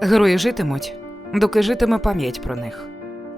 Герої житимуть, доки житиме пам'ять про них.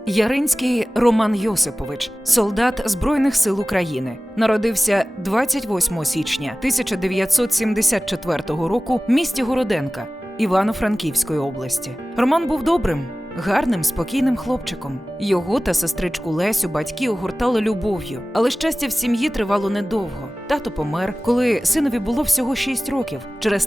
Яринський Роман Йосипович, солдат Збройних сил України, народився 28 січня 1974 року в місті Городенка Івано-Франківської області. Роман був добрим, гарним, спокійним хлопчиком. Його та сестричку Лесю батьки огортали любов'ю, але щастя в сім'ї тривало недовго. Тато помер, коли синові було всього 6 років. Через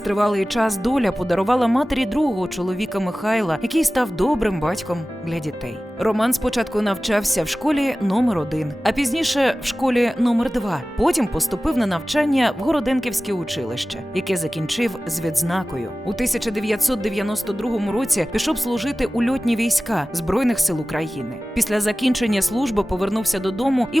тривалий час доля подарувала матері другого чоловіка Михайла, який став добрим батьком для дітей. Роман спочатку навчався в школі номер 1 а пізніше в школі номер 2 Потім поступив на навчання в Городенківське училище, яке закінчив з відзнакою. У 1992 році пішов служити у льотні війська Збройних сил України. Після закінчення служби повернувся додому і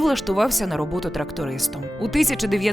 влаштувався на роботу трактористом. У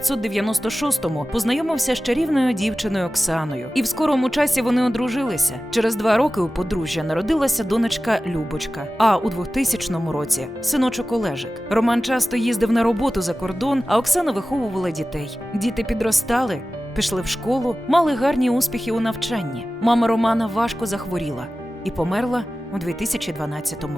1996-му познайомився з чарівною дівчиною Оксаною, і в скорому часі вони одружилися. Через два роки у подружжя народилася донечка Любочка. А у 2000 році синочок Олежик. Роман часто їздив на роботу за кордон, а Оксана виховувала дітей. Діти підростали, пішли в школу, мали гарні успіхи у навчанні. Мама Романа важко захворіла і померла у 2012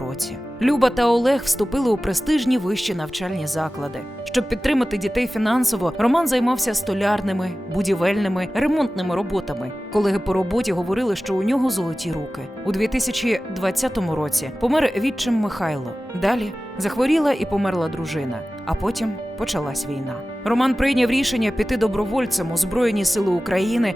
році. Люба та Олег вступили у престижні вищі навчальні заклади. Щоб підтримати дітей фінансово, Роман займався столярними, будівельними, ремонтними роботами. Колеги по роботі говорили, що у нього золоті руки. У 2020 році помер відчим Михайло. Далі захворіла і померла дружина. А потім почалась війна. Роман прийняв рішення піти добровольцем у Збройні Сили України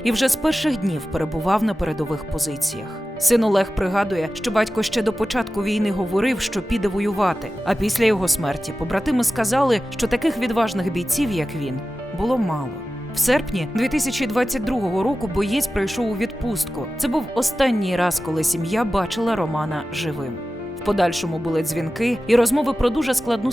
і вже з перших днів перебував на передових позиціях. Син Олег пригадує, що батько ще до початку війни говорив, що піде воювати. А після його смерті побратими сказали, що таких відважних бійців, як він, було мало. В серпні 2022 року боєць прийшов у відпустку. Це був останній раз, коли сім'я бачила Романа живим. В подальшому були дзвінки і розмови про дуже складну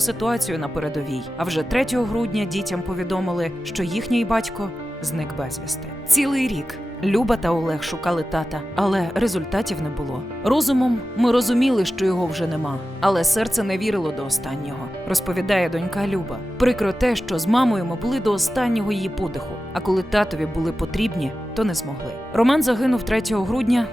ситуацію на передовій. А вже 3 грудня дітям повідомили, що їхній батько зник безвісти. Цілий рік Люба та Олег шукали тата, але результатів не було. Розумом ми розуміли, що його вже нема, але серце не вірило до останнього. Розповідає донька Люба. Прикро те, що з мамою ми були до останнього її подиху. А коли татові були потрібні, то не змогли. Роман загинув 3 грудня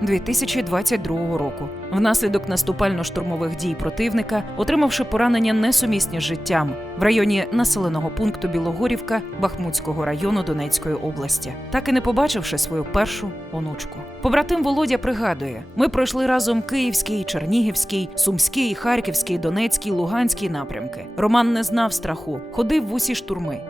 2022 року внаслідок наступально-штурмових дій противника, отримавши поранення несумісні з життям в районі населеного пункту Білогорівка Бахмутського району Донецької області, так і не побачивши свою першу онучку. Побратим Володя пригадує: ми пройшли разом Київський, Чернігівський, Сумський, Харківський, Донецький, Луганський напрямки. Роман не знав страху, ходив в усі штурми.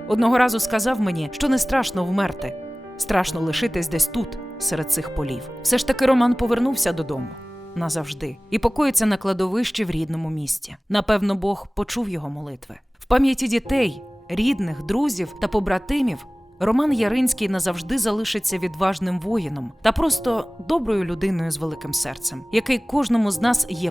Одного разу сказав мені, що не страшно вмерти. Страшно лишитись десь тут, серед цих полів. Все ж таки Роман повернувся додому назавжди і покоїться на кладовищі в рідному місті. Напевно, Бог почув його молитви. В пам'яті дітей, рідних, друзів та побратимів. Роман Яринський назавжди залишиться відважним воїном та просто доброю людиною з великим серцем, який кожному з нас є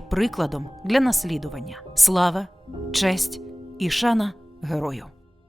прикладом для наслідування. Слава, честь і шана герою.